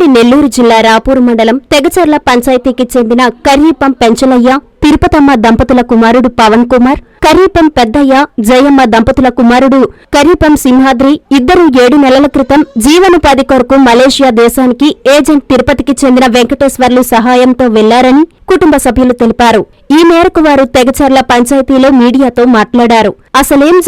ఉమ్మడి నెల్లూరు జిల్లా రాపూరు మండలం తెగచర్ల పంచాయతీకి చెందిన కర్రీపం పెంచలయ్య తిరుపతమ్మ దంపతుల కుమారుడు పవన్ కుమార్ కరీపం పెద్దయ్య జయమ్మ దంపతుల కుమారుడు కరీపం సింహాద్రి ఇద్దరు ఏడు నెలల క్రితం జీవనోపాధి కొరకు మలేషియా దేశానికి ఏజెంట్ తిరుపతికి చెందిన వెంకటేశ్వర్లు సహాయంతో వెళ్ళారని కుటుంబ సభ్యులు తెలిపారు. ఈ మేరకు వారు తెగచర్ల పంచాయతీలో మీడియాతో మాట్లాడారు. అసలేం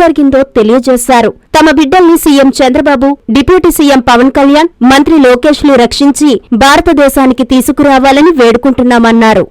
జరిగిందో తెలియజేశారు. తమ బిడ్డల్ని CM Chandrababu deputy CM Pawan Kalyan మంత్రి లోకేష్లు రక్షించి భారతదేశానికి తీసుకురావాలని వేడుకుంటున్నామన్నారు.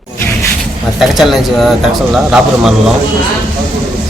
తెగచల్ నుంచి తెగచల్లో రాపురం మండలం.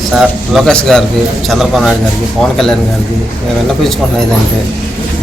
సార్ లోకేష్ గారికి చంద్రబాబు నాయుడు గారికి పవన్ కళ్యాణ్ గారికి మేము విన్నపించుకుంటున్నాం ఏంటంటే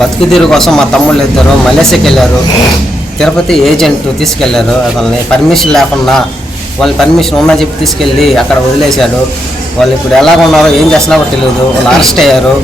బతుకు తీరు కోసం మా తమ్ముళ్ళు ఇద్దరు మలేసియాకి వెళ్ళారు. తిరుపతి ఏజెంట్ తీసుకెళ్ళారు వాళ్ళని పర్మిషన్ లేకుండా వాళ్ళ పర్మిషన్ ఉన్నా చెప్పి తీసుకెళ్ళి అక్కడ వదిలేశాడు వాళ్ళు ఇప్పుడు ఎలా ఉన్నారో ఏం చేస్తున్నారో తెలియదు. వాళ్ళు అరెస్ట్ అయ్యారు.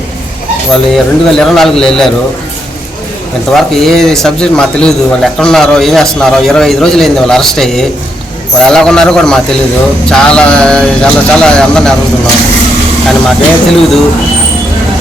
వాళ్ళు రెండు వేల ఇరవై నాలుగులో వెళ్ళారు. ఇంతవరకు ఏ సబ్జెక్ట్ మాకు తెలియదు. వాళ్ళు ఎక్కడున్నారో ఏం చేస్తున్నారో ఇరవై ఐదు రోజులు అయింది వాళ్ళు అరెస్ట్ అయ్యి. వాళ్ళు ఎలా ఉన్నారో కూడా మాకు తెలియదు చాలా చాలా చాలా అందరిని అడుగుతున్నాం కానీ మాకేం తెలియదు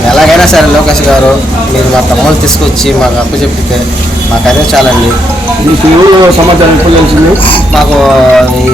ఎలాగైనా సరే లోకేష్ గారు మీరు మా తమ్ముళ్ళు తీసుకొచ్చి మాకు అప్పు చెప్తే మాకు అదే చాలండి. మీకు ఎవరు సమాచారం ఎప్పుడు తెలిసింది? మాకు ఈ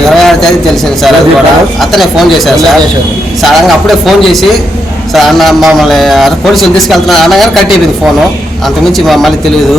ఇరవై ఆరు తేదీ తెలిసింది సార్ అది కూడా. అతనే ఫోన్ చేశారు సార్. సడన్గా అప్పుడే ఫోన్ చేసి సార్ అన్న మమ్మల్ని పోలీసులు తీసుకెళ్తున్నా అన్నగారు కట్ అయిపోయింది ఫోను. అంతకుమించి మా- మళ్ళీ తెలియదు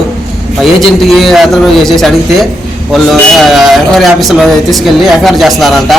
మా ఏజెంట్కి అతను చేసేసి అడిగితే వాళ్ళు ఎంక్వైరీ ఆఫీసులో తీసుకెళ్ళి ఎంక్వైరీ చేస్తున్నారంట.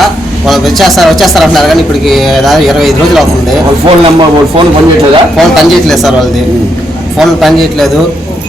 వాళ్ళు వచ్చేస్తారు వచ్చేస్తారు అంటున్నారు కానీ ఇప్పటికి దాదాపు ఇరవై ఐదు రోజులు అవుతుంది. వాళ్ళ ఫోన్ నెంబర్ వాళ్ళ ఫోన్ పనిచేయట్లేదా ఫోన్ పని చేయట్లేదు సార్ వాళ్ళది. ఫోన్ పని చేయట్లేదు.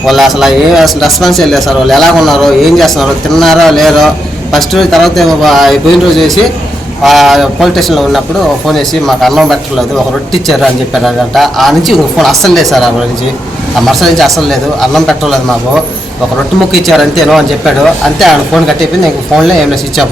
వాళ్ళు అసలు ఏ అసలు రెస్పాన్స్ లేదు సార్ వాళ్ళు. ఎలా ఉన్నారో ఏం చేస్తున్నారో తిన్నారో లేరో. ఫస్ట్ రోజు తర్వాత పోయిన రోజు చేసి పోలీస్ స్టేషన్లో ఉన్నప్పుడు ఫోన్ చేసి మాకు అన్నం పెట్టలేదు ఒక రొట్టె ఇచ్చారు అని చెప్పారంట. ఆ నుంచి ఫోన్ అస్సలు లేదు సార్ ఆ నుంచి. ఆ మరుసటి నుంచి అస్సలు లేదు. అన్నం పెట్టలేదు మాకు. ఒక రొట్టె ముక్క ఇచ్చారు అంతేనో అని చెప్పాడు. అంతే ఆయన ఫోన్ కట్ అయిపోయింది ఇంక ఫోన్లో ఏం లేదు స్విచ్ ఆఫ్.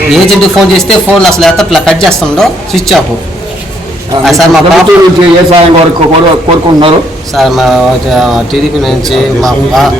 ఏజెంట్కి ఫోన్ చేస్తే ఫోన్ అసలు ఎంత ఇట్లా కట్ చేస్తుండో స్విచ్ ఆఫ్. ఆ, సార్ మా ఏ సాయం కోరుకుంటున్నారు? సార్ మా టీడీపీ నుంచి మా మా-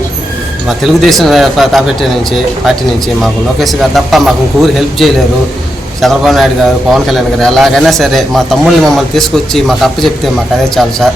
మా తెలుగుదేశం కాబట్టి నుంచి పార్టీ నుంచి మాకు లోకేష్ గారు తప్ప మాకు ఇంకూరు హెల్ప్ చేయలేరు. చంద్రబాబు నాయుడు గారు పవన్ కళ్యాణ్ గారు ఎలాగైనా సరే మా తమ్ముళ్ళని మమ్మల్ని తీసుకొచ్చి మాకు అప్పు చెప్తే మాకు అదే చాలు సార్.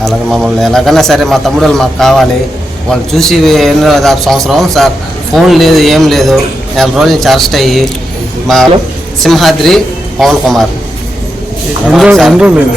అలాగే మమ్మల్ని ఎలాగైనా సరే మా తమ్ముడు వాళ్ళు మాకు కావాలి. వాళ్ళు చూసి ఎన్నో దాదాపు సంవత్సరం సార్ ఫోన్ లేదు ఏం లేదు. నెల రోజుల నుంచి అరెస్ట్ అయ్యి మా సింహాద్రి పవన్ కుమార్.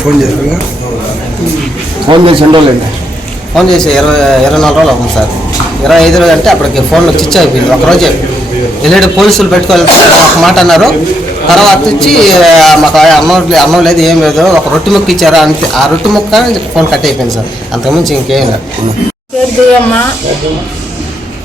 ఫోన్ చేసి ఫోన్ చేసి ఫోన్ ఇరవై ఇరవై నాలుగు రోజులు అవుతుంది సార్. ఇరవై ఐదు రోజులు అంటే అప్పటికి ఫోన్లో చిచ్చు అయిపోయింది. ఒక రోజే. వెళ్ళాడు పోలీసులు పెట్టుకోవాలి ఒక మాట అన్నారు. తర్వాత వచ్చి మాకు అన్నం లే- అన్నం లేదు ఏం లేదు. ఒక రొట్టె ముక్క ఇచ్చారు? అంతే. ఆ రొట్టె ముక్క ఫోన్ కట్ అయిపోయింది సార్. అంతకుమించి ఇంకేం లేదు. పేరు జయమ్మ.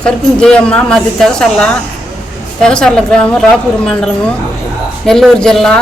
కరిపిన జయమ్మ మాది తెగసర్ల. తెగసర్ల గ్రామం రాపూరు మండలము నెల్లూరు జిల్లా.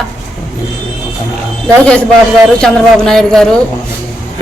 లోకేష్ బాబు గారు చంద్రబాబు నాయుడు గారు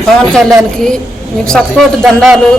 పవన్ కళ్యాణ్కి మీకు సత్కోటి దండాలు.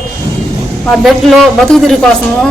మా బెడ్లో బతుకు తిరిగి కోసము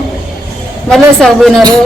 మలేసాకు పోయినారు.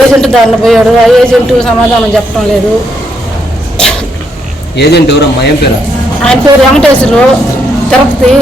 ఏజెంట్ దారిలో పోయాడు. ఆ ఏజెంట్ సమాధానం చెప్పడం లేదు. ఏజెంట్ ఎవరమ్మా? ఏం పేరు? ఆయన పేరు వెంకటేశ్వరు తిరుపతి.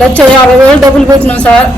లక్ష యాభై వేలు డబ్బులు పెట్టినాం సార్.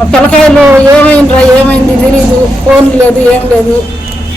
ఆ పిల్లకాయలు ఏమైందిరా ఏమైంది తెలియదు ఫోన్ లేదు ఏం లేదు.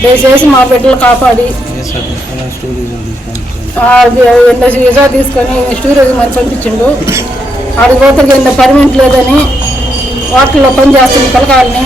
దయచేసి మా బిడ్డలు కాపాడి. వీసా తీసుకొని స్టూరేజ్ మరి పంపించిండు. ఆడికి పోతే ఎన్నో పర్మిట్ లేదని వాటిల్లో పని చేస్తున్న పిల్లకాయలని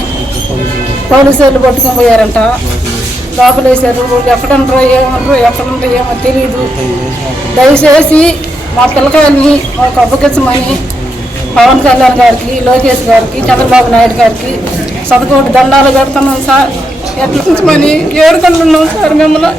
పోలీసు వాళ్ళు పట్టుకొని పోయారంట. లోపలేసారు ఎక్కడుంటారో ఏమంటారో ఎక్కడుంటారో ఏమో తెలియదు దయచేసి మా పిల్లకాయల్ని మాకు అప్పగించమని పవన్ కళ్యాణ్ గారికి లోకేష్ గారికి చంద్రబాబు నాయుడు గారికి సతకోటి దండాలు పెడుతున్నాం సార్. ఎట్లా ఉంచమని ఏడుకుంటున్నాం సార్ మిమ్మల్ని?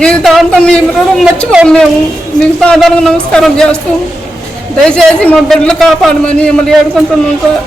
జీవితాంతం మీ రుణం మర్చిపోం మేము. మీకు సాధారణ నమస్కారం చేస్తాం దయచేసి మా బిడ్డలు కాపాడమని మిమ్మల్ని ఏడుకుంటున్నాం sir.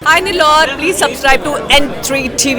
Hi Nilor, please subscribe to N3 TV.